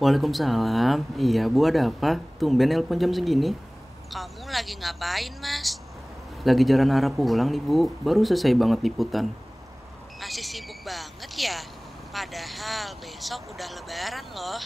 Waalaikumsalam. Iya, Bu ada apa? Tumben nelpon jam segini. Kamu lagi ngapain, Mas? Lagi jalan arah pulang nih, Bu. Baru selesai banget liputan. Masih sibuk banget ya? Padahal besok udah lebaran loh.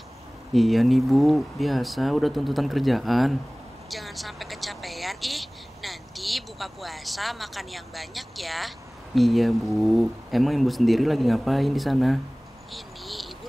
Iya nih, Bu. Biasa udah tuntutan kerjaan. Jangan sampai kecapean ih. Nanti buka puasa makan yang banyak ya. Iya, Bu. Emang Ibu sendiri lagi ngapain di sana?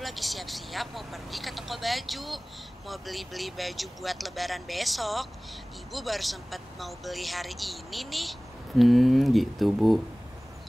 Lagi siap-siap mau pergi ke toko baju. Mau beli-beli baju buat lebaran besok. Ibu baru sempet mau beli hari ini nih. Hmm, gitu, Bu.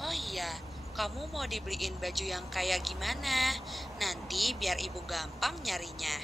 Oh iya, kamu mau dibeliin baju yang kayak gimana? Nanti biar ibu gampang nyarinya.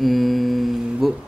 Hmm, Bu.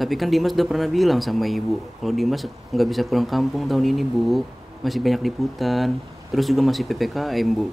Tapi kan Dimas udah pernah bilang sama Ibu kalau Dimas nggak bisa pulang kampung tahun ini, Bu. Masih banyak liputan. Terus juga masih PPKM, Bu.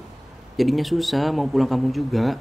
Jadinya susah mau pulang kampung juga.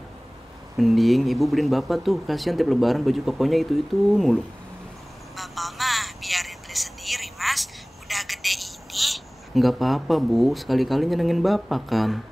Mending Ibu beliin Bapak tuh, kasihan tiap lebaran baju kokonya itu-itu mulu. Bapak mah biarin beli sendiri, Mas. Udah gede ini. Nggak apa-apa, Bu. Sekali-kali nyenengin Bapak kan.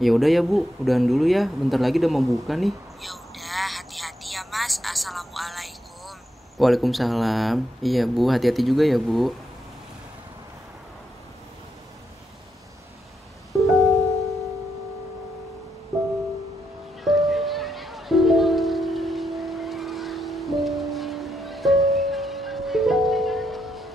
Ya udah ya, Bu. Udahan dulu ya. Bentar lagi udah mau buka nih. Ya udah, hati-hati ya, Mas. Assalamualaikum. Waalaikumsalam. Iya, Bu. Hati-hati juga ya, Bu.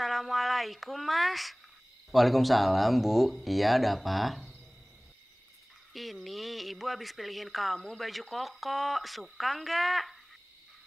Assalamualaikum, Mas. Waalaikumsalam, Bu. Iya, ada apa? Ini ibu habis pilihin kamu baju koko. Suka nggak?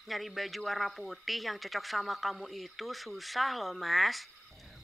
Nyari baju warna putih yang cocok sama kamu itu susah loh, Mas.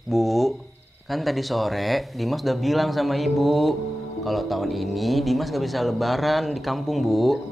Bu, kan tadi sore Dimas udah bilang sama Ibu kalau tahun ini Dimas gak bisa lebaran di kampung, Bu.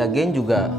Lagian juga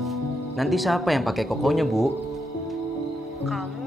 nanti siapa yang pakai kokonya, Bu? Kamu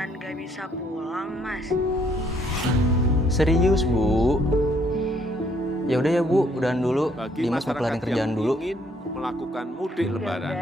beneran gak bisa pulang, Mas? Serius, Bu. Ya udah ya, Bu. Udahan dulu. bagi Dimas mau kelarin kerjaan yang dulu. ingin melakukan mudik lebaran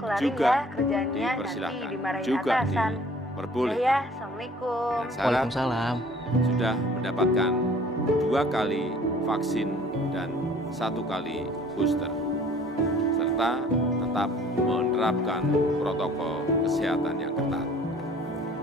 kelarin juga ya kerjaannya dipersilahkan nanti dimarahin juga atasan. diperbolehkan Ya, ya, assalamualaikum. Waalaikumsalam. sudah mendapatkan dua kali vaksin dan satu kali booster serta tetap menerapkan protokol kesehatan yang ketat.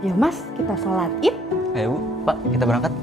Ya mas, kita sholat id. Ayo pak kita berangkat.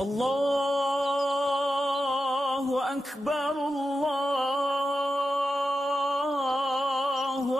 Allahu Akbar, Allahu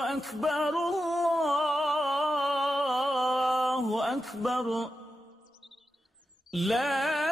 Akbar, Allahu Akbar. La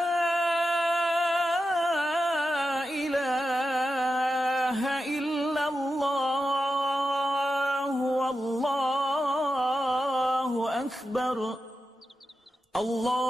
أكبر. الله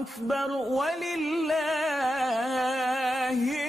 أكبر. ولله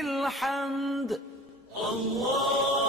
الحمد. الله